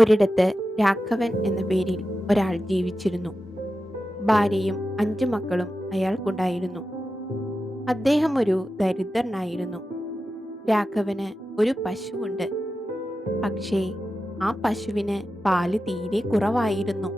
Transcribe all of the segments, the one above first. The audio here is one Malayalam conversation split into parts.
ഒരിടത്ത് രാഘവൻ എന്ന പേരിൽ ഒരാൾ ജീവിച്ചിരുന്നു. ഭാര്യയും അഞ്ചു മക്കളും അയാൾക്കുണ്ടായിരുന്നു. അദ്ദേഹം ഒരു ദരിദ്രനായിരുന്നു. രാഘവന് ഒരു പശുവുണ്ട്. പക്ഷേ ആ പശുവിന് പാൽ തീരെ കുറവായിരുന്നു.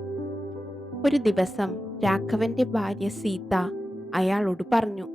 ഒരു ദിവസം രാഘവന്റെ ഭാര്യ സീത അയാളോട് പറഞ്ഞു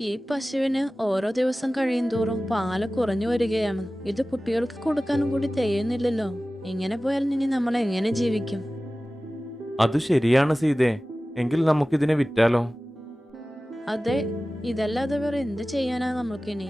ഈ പശുവിന് ഓരോ ദിവസം കഴിയും തോറും പാൽ കുറഞ്ഞു വരികയാണ്. ഇത് കുട്ടികൾക്ക് കൊടുക്കാനും കൂടി തികയുന്നില്ലല്ലോ. ഇങ്ങനെ പോയാൽ ഇനി നമ്മൾ എങ്ങനെ ജീവിക്കും? അത് ശരിയാണ് സീതേ. എങ്കിൽ നമുക്കിതിനെ വിറ്റാലോ? അതെ ഇതല്ലാതെ വേറെ എന്ത് ചെയ്യാനാ നമുക്കിനി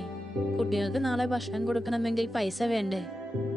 കുട്ടികൾക്ക് നാളെ ഭക്ഷണം കൊടുക്കണമെങ്കിൽ പൈസ വേണ്ടേ?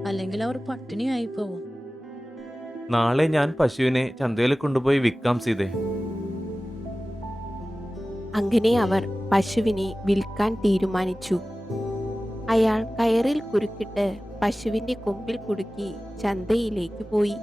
അല്ലെങ്കിൽ അവർ പട്ടിണിയായി പോവും. നാളെ ഞാൻ പശുവിനെ ചന്തയിൽ കൊണ്ടുപോയി വിൽക്കാം സീതേ. അങ്ങനെ അവർ പശുവിനെ വിൽക്കാൻ തീരുമാനിച്ചു. അയാൾ കയറിൽ കുരുക്കിട്ട് പശുവിന്റെ കൊമ്പിൽ കുടുക്കി ചന്തയിലേക്ക് പോയി.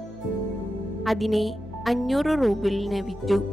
അതിനെ അഞ്ഞൂറ് റൂബിളിന് വിറ്റു.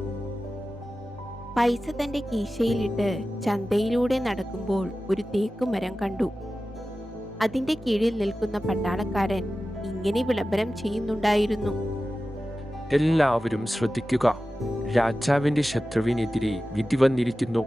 പൈസ തന്റെ കീശയിലിട്ട് ചന്തയിലൂടെ നടക്കുമ്പോൾ ഒരു തേക്കുമരം കണ്ടു. അതിന്റെ കീഴിൽ നിൽക്കുന്ന പട്ടാളക്കാരൻ ഇങ്ങനെ വിളംബരം ചെയ്യുന്നുണ്ടായിരുന്നു. എല്ലാവരും ശ്രദ്ധിക്കുക. രാജാവിന്റെ ശത്രുവിനെതിരെ വിധി വന്നിരിക്കുന്നു.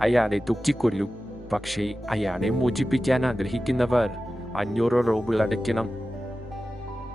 അയാളെ തുക്കിക്കൊല്ലും. പക്ഷേ അയാളെ മോചിപ്പിക്കാൻ ആഗ്രഹിക്കുന്നവർ അഞ്ഞൂറ് റൂബിൾ അടയ്ക്കണം.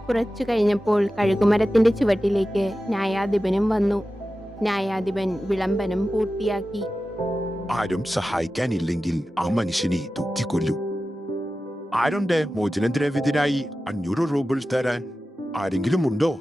കുറച്ചു കഴിഞ്ഞപ്പോൾ കഴുകുമരത്തിന്റെ ചുവട്ടിലേക്ക് ന്യായാധിപനും വന്നു. ന്യായാധിപൻ വിളംബനം പൂർത്തിയാക്കി. ആരും സഹായിക്കാനില്ലെങ്കിൽ ആ മനുഷ്യനെ തൂക്കിക്കൊല്ലു. ആരുണ്ട് മോചനദ്രവ്യത്തിനായി അഞ്ഞൂറ് റൂബിൾ തരാൻ? ആരെങ്കിലും ഉണ്ടോ?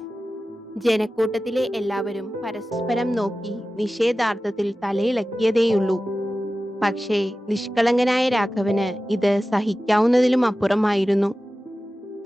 ജനക്കൂട്ടത്തിലെ എല്ലാവരും പരസ്പരം നോക്കി നിഷേധാർത്ഥത്തിൽ തലയിളക്കിയതേയുള്ളൂ. പക്ഷേ നിഷ്കളങ്കനായ രാഘവന് ഇത് സഹിക്കാവുന്നതിലും അപ്പുറമായിരുന്നു.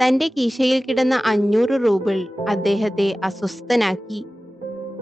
തന്റെ കീശയിൽ കിടന്ന അഞ്ഞൂറ് റൂബിൾ അദ്ദേഹത്തെ അസ്വസ്ഥനാക്കി.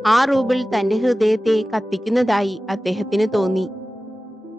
ആ റൂബിൾ തന്റെ ഹൃദയത്തെ കത്തിക്കുന്നതായി അദ്ദേഹത്തിന് തോന്നി.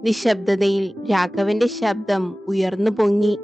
നിശബ്ദതയിൽ രാഘവന്റെ ശബ്ദം ഉയർന്നു പൊങ്ങി.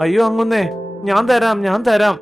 അയ്യോ അങ്ങുന്നേ ഞാൻ തരാം ഞാൻ തരാം.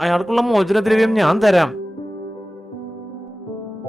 അയാൾക്കുള്ള മോചനദ്രവ്യം ഞാൻ തരാം.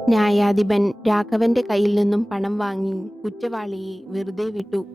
ന്യായാധിപൻ രാഘവന്റെ കയ്യിൽ നിന്നും പണം വാങ്ങി കുറ്റവാളിയെ വെറുതെ വിട്ടു.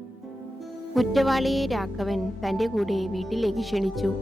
കുറ്റവാളിയെ രാഘവൻ തന്റെ കൂടെ വീട്ടിലേക്ക് ക്ഷണിച്ചു.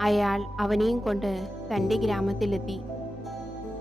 അയാൾ അവനെയും കൊണ്ട് തന്റെ ഗ്രാമത്തിലെത്തി.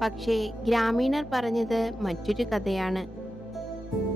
പക്ഷേ ഗ്രാമീണർ പറഞ്ഞത് മറ്റൊരു കഥയാണ്.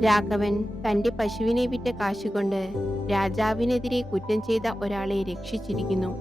രാഘവൻ തന്റെ പശുവിനെ വിറ്റ കാശുകൊണ്ട് രാജാവിനെതിരെ കുറ്റം ചെയ്ത ഒരാളെ രക്ഷിച്ചിരിക്കുന്നു.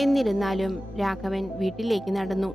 എന്നിരുന്നാലും രാഘവൻ വീട്ടിലേക്ക് നടന്നു.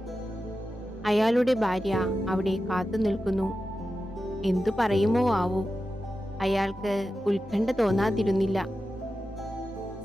അയാളുടെ ഭാര്യ അവിടെ കാത്തു നിൽക്കുന്നു. എന്തു പറയുമോ ആവോ. അയാൾക്ക് ഉത്കണ്ഠ തോന്നാതിരുന്നില്ല.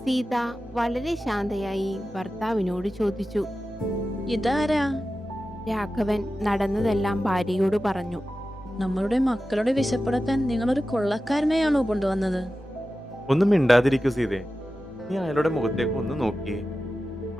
സീത വളരെ ശാന്തയായി ഭർത്താവിനോട് ചോദിച്ചു. ഇതാരാ? രാഘവൻ നടന്നതെല്ലാം ഭാര്യയോട് പറഞ്ഞു. നമ്മളുടെ മക്കളുടെ വിശപ്പെടുത്താൻ നിങ്ങളൊരു കൊള്ളക്കാരനെയാണോ കൊണ്ടുവന്നത്? ഒന്നും മിണ്ടാതിരിക്കൂ സീതേ. നീ അയാളുടെ മുഖത്തേക്ക് ഒന്ന് നോക്കിയേ.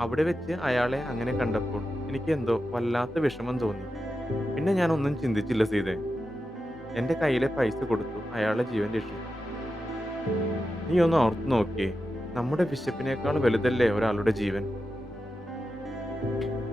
അവിടെ വെച്ച് അയാളെ അങ്ങനെ കണ്ടപ്പോൾ എനിക്ക് എന്തോ വല്ലാത്ത വിഷമം തോന്നി. പിന്നെ ഞാൻ ഒന്നും ചിന്തിച്ചില്ല സീതേ. എന്റെ കയ്യിലെ പൈസ കൊടുത്തു അയാളെ ജീവൻ രക്ഷിച്ചു. നീ ഒന്ന് ഓർത്തു നോക്കിയേ നമ്മുടെ വിശപ്പിനേക്കാൾ വലുതല്ലേ ഒരാളുടെ ജീവൻ?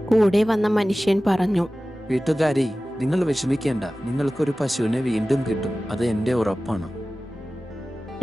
കൂടെ വന്ന മനുഷ്യൻ പറഞ്ഞു വീട്ടുകാരി നിങ്ങൾ വിഷമിക്കേണ്ട. നിങ്ങൾക്കൊരു പശുവിനെ വീണ്ടും കിട്ടും. അത് എന്റെ ഉറപ്പാണ്.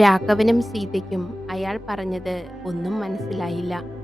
രാഘവനും സീതയ്ക്കും അയാൾ പറഞ്ഞത് ഒന്നും മനസ്സിലായില്ല.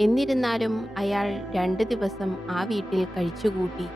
എന്നിരുന്നാലും അയാൾ രണ്ട് ദിവസം ആ വീട്ടിൽ കഴിച്ചുകൂട്ടി.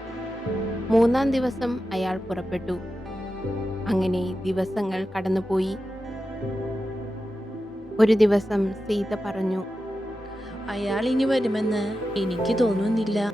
മൂന്നാം ദിവസം അയാൾ പുറപ്പെട്ടു. അങ്ങനെ ദിവസങ്ങൾ കടന്നുപോയി. ഒരു ദിവസം സീത പറഞ്ഞു അയാൾ ഇനി വരുമെന്ന് എനിക്ക് തോന്നുന്നില്ല.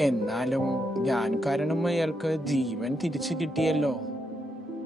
എന്നാലും ഞാൻ കാരണം അയാൾക്ക് ജീവൻ തിരിച്ചു കിട്ടിയല്ലോ.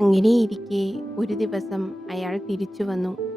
അങ്ങനെയിരിക്കെ ഒരു ദിവസം അയാൾ തിരിച്ചു വന്നു.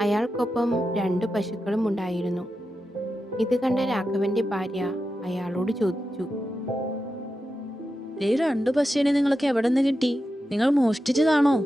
അയാൾക്കൊപ്പം രണ്ട് പശുക്കളും ഉണ്ടായിരുന്നു. ഇത് കണ്ട രാഘവന്റെ ഭാര്യ അയാളോട് ചോദിച്ചു. ഈ രണ്ടു പശുവിനെ നിങ്ങൾക്ക് എവിടെ നിന്ന് കിട്ടി? നിങ്ങൾ മോഷ്ടിച്ചതാണോ?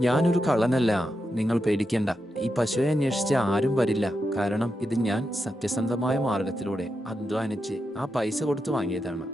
ഞാനൊരു കള്ളനല്ല. നിങ്ങൾ പേടിക്കണ്ട. ഈ പശുവെ അന്വേഷിച്ച് ആരും വരില്ല. കാരണം ഇത് ഞാൻ സത്യസന്ധമായ മാർഗത്തിലൂടെ അധ്വാനിച്ച് ആ പൈസ കൊടുത്ത് വാങ്ങിയതാണ്.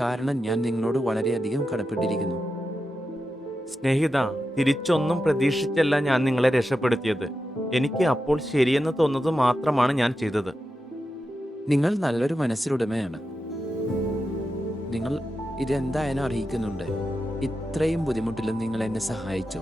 കാരണം ഞാൻ നിങ്ങളോട് വളരെയധികം കടപ്പെട്ടിരിക്കുന്നു. സ്നേഹിത തിരിച്ചൊന്നും പ്രതീക്ഷിച്ചല്ല ഞാൻ നിങ്ങളെ രക്ഷപ്പെടുത്തിയത്. എനിക്ക് അപ്പോൾ ശരിയെന്ന് തോന്നുന്നത് മാത്രമാണ് ഞാൻ ചെയ്തത്. നിങ്ങൾ നല്ലൊരു മനസ്സിലുടമയാണ്. നിങ്ങൾ ഇതെന്തായാലും അറിയിക്കുന്നുണ്ട്. ഇത്രയും ബുദ്ധിമുട്ടിലും നിങ്ങൾ എന്നെ സഹായിച്ചു.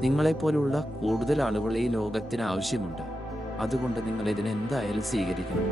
നിങ്ങളെപ്പോലുള്ള കൂടുതൽ ആളുകൾ ഈ ലോകത്തിന് ആവശ്യമുണ്ട്. അതുകൊണ്ട് നിങ്ങൾ ഇതിനെ എന്തായാലും സ്വീകരിക്കണം.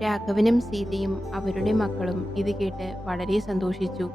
രാഘവനും സീതയും അവരുടെ മക്കളും ഇത് കേട്ട് വളരെ സന്തോഷിച്ചു.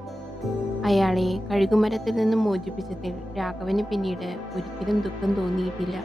അയാളെ കഴുകുമരത്തിൽ നിന്നും മോചിപ്പിച്ചതിൽ രാഘവന് പിന്നീട് ഒരിക്കലും ദുഃഖം തോന്നിയിട്ടില്ല.